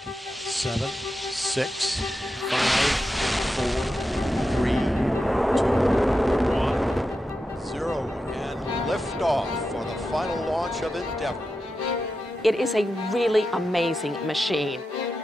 seven, six, five, four, three, two, one, zero, and liftoff for the final launch of Endeavour. It is a really amazing machine.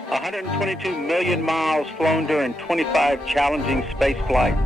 122 million miles flown during 25 challenging space flights.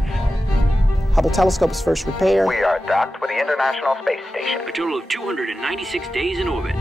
Hubble telescope was first repaired. We are docked with the International Space Station. A total of 296 days in orbit.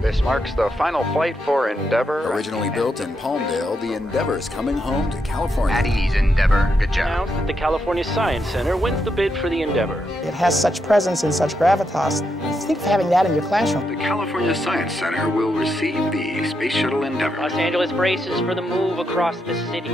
This marks the final flight for Endeavour. Originally built in Palmdale, the Endeavour is coming home to California. At ease, Endeavour. Good job. Announced that the California Science Center wins the bid for the Endeavour. It has such presence and such gravitas. Think of having that in your classroom. The California Science Center will receive the Space Shuttle Endeavour. Los Angeles braces for the move across the city.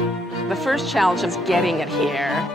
The first challenge is getting it here.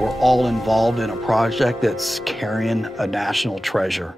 We're all involved in a project that's carrying a national treasure.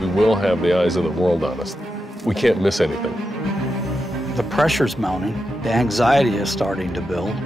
We will have the eyes of the world on us. We can't miss anything. The pressure's mounting, the anxiety is starting to build.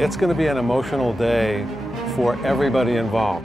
It's going to be an emotional day for everybody involved.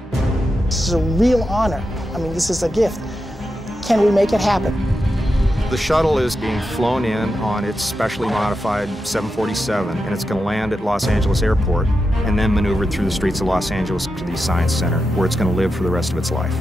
This is a real honor. I mean, this is a gift. Can we make it happen? The shuttle is being flown in on its specially modified 747, and it's going to land at Los Angeles Airport and then maneuvered through the streets of Los Angeles to the Science Center, where it's going to live for the rest of its life.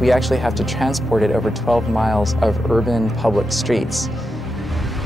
We actually have to transport it over 12 miles of urban public streets.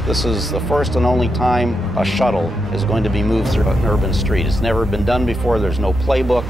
This is the first and only time a shuttle is going to be moved through an urban street. It's never been done before, there's no playbook.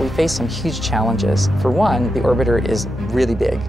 We face some huge challenges. For one, the orbiter is really big.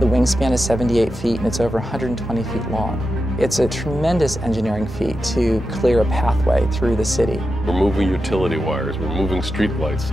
The wingspan is 78 feet and it's over 120 feet long. It's a tremendous engineering feat to clear a pathway through the city. We're moving utility wires, we're moving street lights.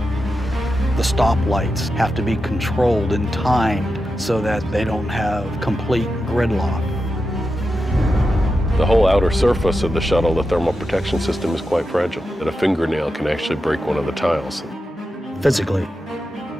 The stoplights have to be controlled and timed so that they don't have complete gridlock. The whole outer surface of the shuttle, the thermal protection system is quite fragile. That a fingernail can actually break one of the tiles. Physically,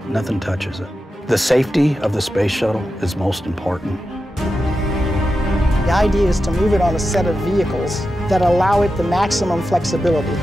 nothing touches it. The safety of the space shuttle is most important. The idea is to move it on a set of vehicles that allow it the maximum flexibility.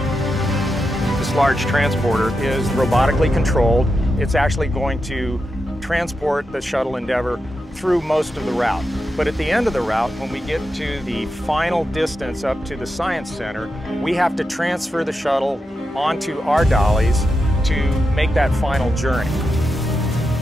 This large transporter is robotically controlled. It's actually going to transport the shuttle Endeavour through most of the route. But at the end of the route, when we get to the final distance up to the Science Center, we have to transfer the shuttle onto our dollies to make that final journey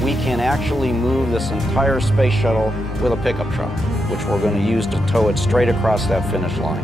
we can actually move this entire space shuttle with a pickup truck, which we're going to use to tow it straight across that finish line.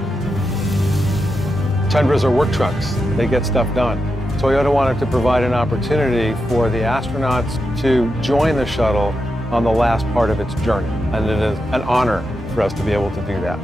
Tundras are work trucks. They get stuff done. Toyota wanted to provide an opportunity for the astronauts to join the shuttle on the last part of its journey. And it is an honor for us to be able to do that.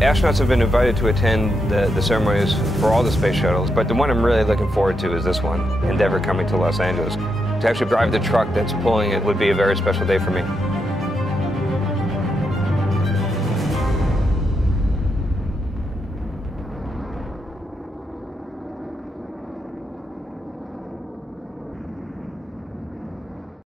Astronauts have been invited to attend the, the ceremonies for all the space shuttles, but the one I'm really looking forward to is this one, Endeavour coming to Los Angeles. To actually drive the truck that's pulling it would be a very special day for me.